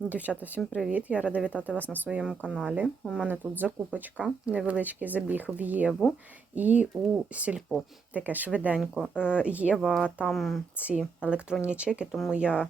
Дівчата, всім привіт! Я рада вітати вас на своєму каналі. У мене тут закупочка, невеличкий забіг в Єву і у Сільпо. Таке швиденько. Е, Єва там ці електронні чеки, тому я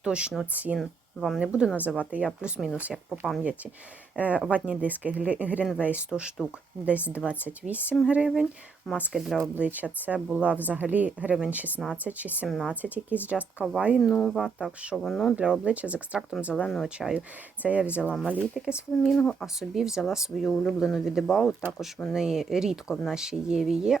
точно цін вам не буду називати. Я плюс-мінус, як по пам'яті. Е, Ватні диски Greenway 100 штук, десь 28 гривень. Маски для обличчя це була взагалі гривень 16 чи 17, якийсь Just Kawaii нова. Так що воно для обличчя з екстрактом зеленого чаю. Це я взяла малітики з фламінго, а собі взяла свою улюблену відебау. Також вони рідко в нашій Єві є,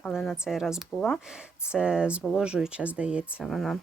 але на цей раз була. Це зволожуюча, здається, вона.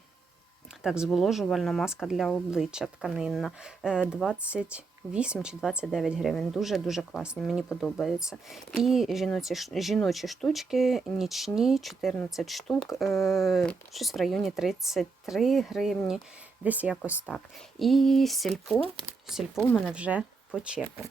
Так, зволожувальна маска для обличчя тканинна. Е, 28 чи 29 гривень. Дуже-дуже класні, мені подобаються. І жіночі, жіночі штучки, нічні, 14 штук, е, щось в районі 33 гривні, десь якось так. І сільпо, сільпо в мене вже по чеку.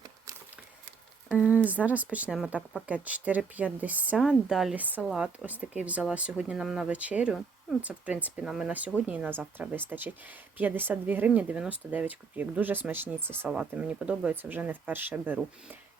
Е, Зараз почнемо так. Пакет 4,50. Далі салат. Ось такий взяла сьогодні нам на вечерю. Ну, це, в принципі, нам і на сьогодні, і на завтра вистачить. 52 гривні 99 копійок. Дуже смачні ці салати. Мені подобаються, вже не вперше беру.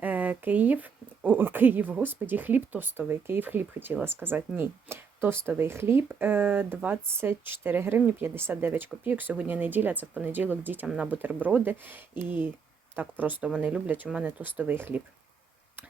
Е, Київ, о, Київ, господі, хліб тостовий. Київ хліб хотіла сказати. Ні. Тостовий хліб е, 24 гривні 59 копійок. Сьогодні неділя, це в понеділок дітям на бутерброди. І так просто вони люблять. У мене тостовий хліб.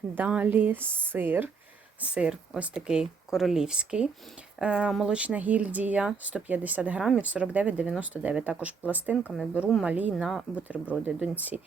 Далі сир. Сир ось такий королівський. Е, Молочна гільдія 150 грамів 49,99. Також пластинками беру малі на бутерброди доньці.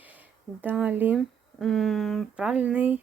Далі пральний,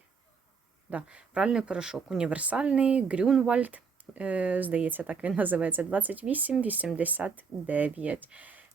да, пральний порошок. Універсальний Грюнвальд. е, Здається, так він називається 28,89.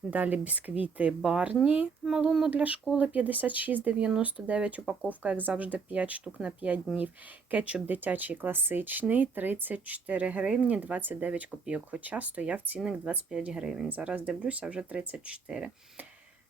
Далі бісквіти Барні малому для школи 56,99. Упаковка, як завжди, 5 штук на 5 днів. Кетчуп дитячий класичний 34 гривні 29 копійок. Хоча стояв цінник 25 гривень. Зараз дивлюся, вже 34.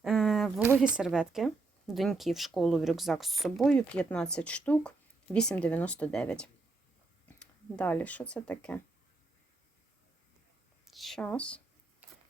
Е, вологі серветки. Доньки в школу в рюкзак з собою 15 штук 8,99. Далі, що це таке? Час.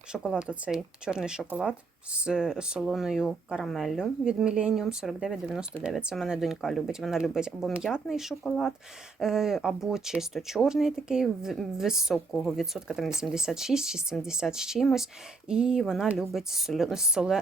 Шоколад оцей чорний шоколад з солоною карамеллю від Millennium 49,99. Це мене донька любить. Вона любить або м'ятний шоколад, е, або чисто чорний такий високого відсотка, там 86 чи 70 з чимось. І вона любить з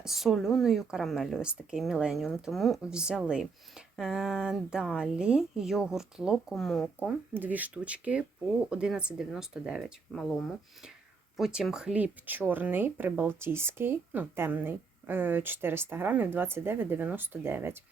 соленою карамеллю, ось такий Millennium, тому взяли. Е, Далі йогурт Локомоко, дві штучки по 11,99 малому. Потім хліб чорний, прибалтійський, ну, темний, е, 400 грамів, 29,99.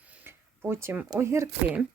Потім огірки.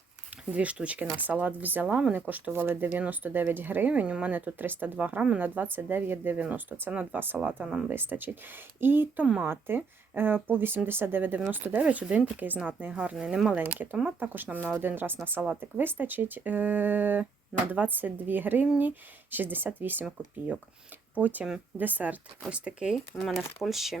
Дві штучки на салат взяла. Вони коштували 99 гривень. У мене тут 302 грами на 29,90. Це на два салата нам вистачить. І томати е, по 89,99. Один такий знатний, гарний, немаленький томат. Також нам на один раз на салатик вистачить е, на 22 гривні 68 копійок. Потім десерт ось такий. У мене в Польщі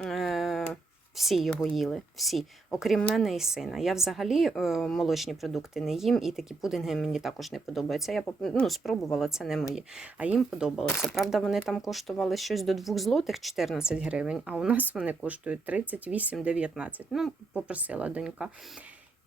е, всі його їли. Всі, окрім мене і сина. Я взагалі е, молочні продукти не їм, і такі пудинги мені також не подобаються. Я ну, спробувала, це не мої. А їм подобалося. Правда, вони там коштували щось до 2 злотих 14 гривень, а у нас вони коштують 38-19. Ну, попросила донька.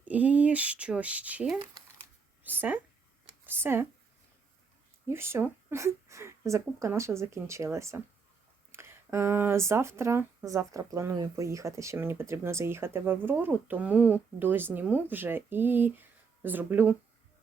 І що ще? Все? Все. І все. Закупка наша закінчилася. Е, Завтра, завтра планую поїхати. Ще мені потрібно заїхати в Аврору, тому дозніму вже і зроблю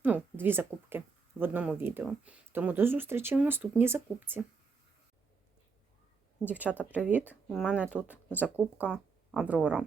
ну, дві закупки в одному відео. Тому до зустрічі в наступній закупці. Дівчата, привіт! У мене тут закупка Аврора.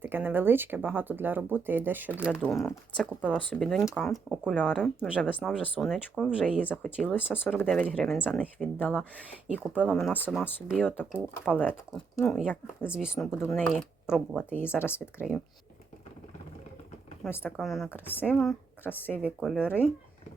Таке невеличке, багато для роботи і дещо для дому. Це купила собі донька, окуляри. Вже весна, вже сонечко, вже їй захотілося. 49 гривень за них віддала. І купила вона сама собі отаку палетку. Ну, я, звісно, буду в неї пробувати. Її зараз відкрию. Ось така вона красива, красиві кольори,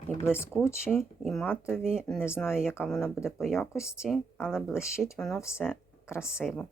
і блискучі, і матові. Не знаю, яка вона буде по якості, але блищить воно все красиво.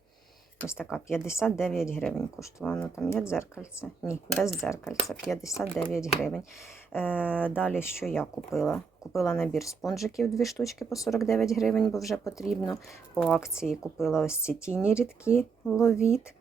Ось така 59 гривень коштувала. Ну там є дзеркальце? Ні, без дзеркальця. 59 гривень. Е, далі, що я купила? Купила набір спонжиків, дві штучки по 49 гривень, бо вже потрібно. По акції купила ось ці тіні рідкі ловіт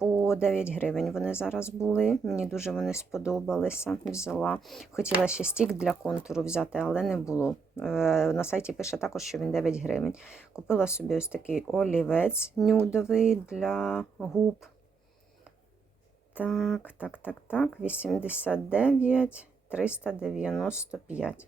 по 9 гривень вони зараз були. Мені дуже вони сподобалися. Взяла. Хотіла ще стік для контуру взяти, але не було. Е, На сайті пише також, що він 9 гривень. Купила собі ось такий олівець нюдовий для губ. Так, так, так, так. 89, 395.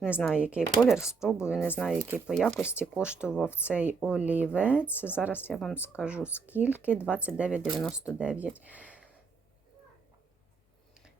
Не знаю, який колір, спробую, не знаю, який по якості коштував цей олівець. Зараз я вам скажу скільки. 29,99.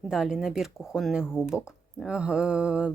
Далі набір кухонних губок. Е,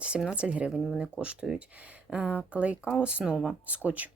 17 гривень вони коштують. Е, Клейка основа, скотч.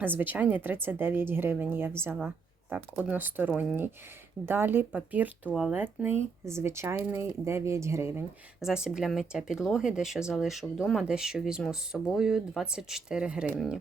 Звичайний 39 гривень я взяла. Так, односторонній. Далі папір туалетний, звичайний 9 гривень. Засіб для миття підлоги, дещо залишу вдома, дещо візьму з собою 24 гривні.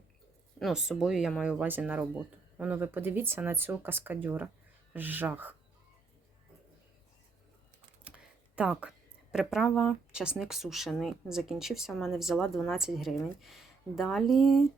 Ну, з собою я маю увазі на роботу. Воно ви подивіться на цього каскадюра. Жах. Так, приправа часник сушений. Закінчився, в мене взяла 12 гривень. Далі.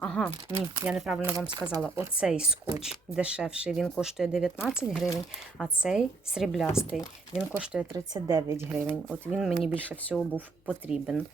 Ага, ні, я неправильно вам сказала. Оцей скотч дешевший, він коштує 19 гривень, а цей сріблястий, він коштує 39 гривень. От він мені більше всього був потрібен.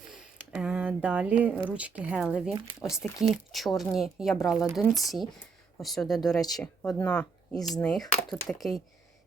Е, Далі ручки гелеві. Ось такі чорні я брала доньці. Ось сюди, до речі, одна із них. Тут такий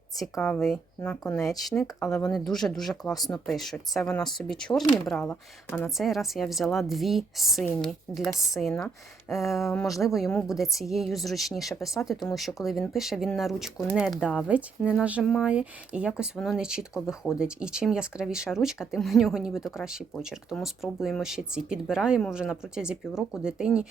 цікавий наконечник, але вони дуже-дуже класно пишуть. Це вона собі чорні брала, а на цей раз я взяла дві сині для сина. Е, можливо, йому буде цією зручніше писати, тому що коли він пише, він на ручку не давить, не нажимає, і якось воно не чітко виходить. І чим яскравіша ручка, тим у нього нібито кращий почерк. Тому спробуємо ще ці. Підбираємо вже на протязі півроку дитині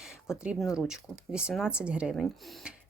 потрібну ручку. 18 гривень.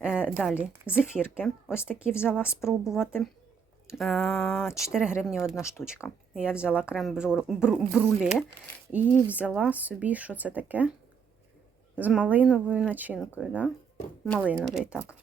Е, Далі зефірки. Ось такі взяла спробувати. Е, 4 гривні одна штучка. Я взяла крем бру- бру- бруле і взяла собі, що це таке? З малиновою начинкою. Да? Малиновий, так.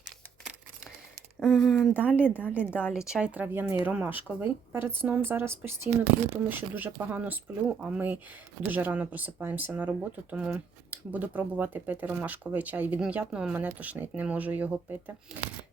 Далі, далі, далі. Чай трав'яний ромашковий. Перед сном зараз постійно п'ю, тому що дуже погано сплю, а ми дуже рано просипаємося на роботу, тому буду пробувати пити ромашковий чай. Від м'ятного мене тошнить, не можу його пити.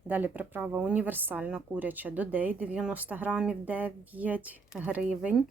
Далі приправа універсальна куряча додей 90 грамів 9 гривень.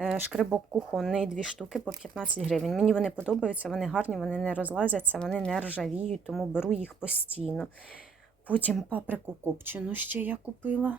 Е, Шкрибок кухонний 2 штуки по 15 гривень. Мені вони подобаються, вони гарні, вони не розлазяться, вони не ржавіють, тому беру їх постійно. Потім паприку копчену ще я купила.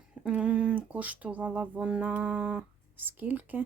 Коштувала вона скільки?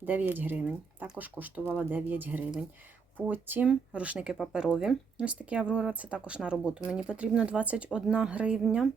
9 гривень. Також коштувала 9 гривень. Потім рушники паперові. Ось такі Аврора, це також на роботу. Мені потрібно 21 гривня.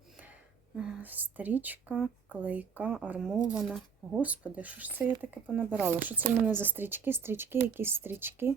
Е, Стрічка, клейка, армована. Господи, що ж це я таке понабирала? Що це в мене за стрічки? Стрічки, якісь стрічки.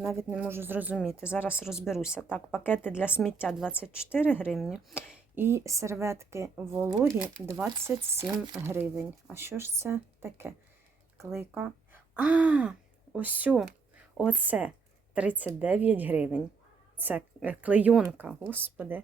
Навіть не можу зрозуміти. Зараз розберуся. Так, пакети для сміття 24 гривні. І серветки вологі 27 гривень. А що ж це таке? Клейка. А, ось. Оце 39 гривень. Це е, клейонка, господи.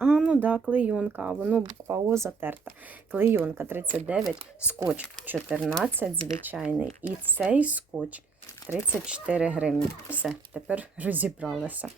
А, ну да, клейонка, а воно буква О затерта. Клейонка 39, скотч 14, звичайний. І цей скотч 34 гривні. Все, тепер розібралася.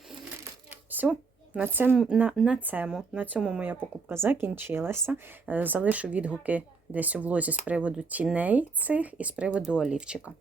Все, на цьому, на, на цьому, на цьому моя покупка закінчилася. Е, Залишу відгуки десь у влозі з приводу тіней цих і з приводу олівчика.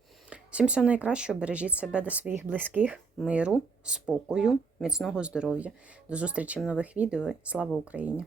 Всім всього найкращого, бережіть себе до своїх близьких, миру, спокою, міцного здоров'я. До зустрічі в нових відео. Слава Україні!